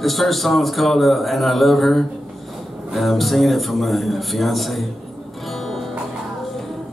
This first song is called uh, And I Love Her. And I'm singing it for my fiance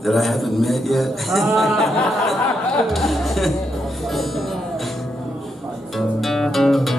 that I haven't met yet. I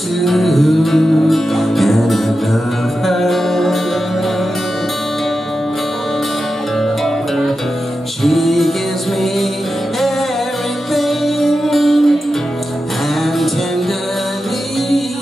too And I love her She gives me everything And tenderly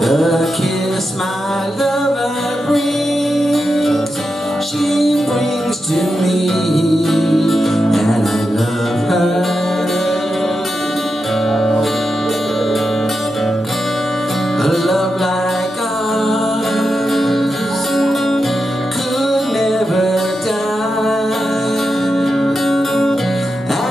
The kiss my lover brings She brings to me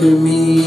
to me.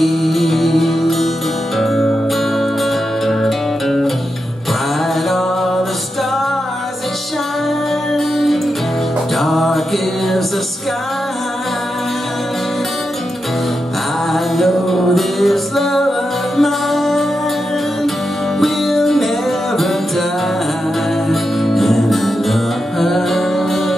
Bright are the stars that shine. Dark is the sky.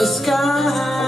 the sky.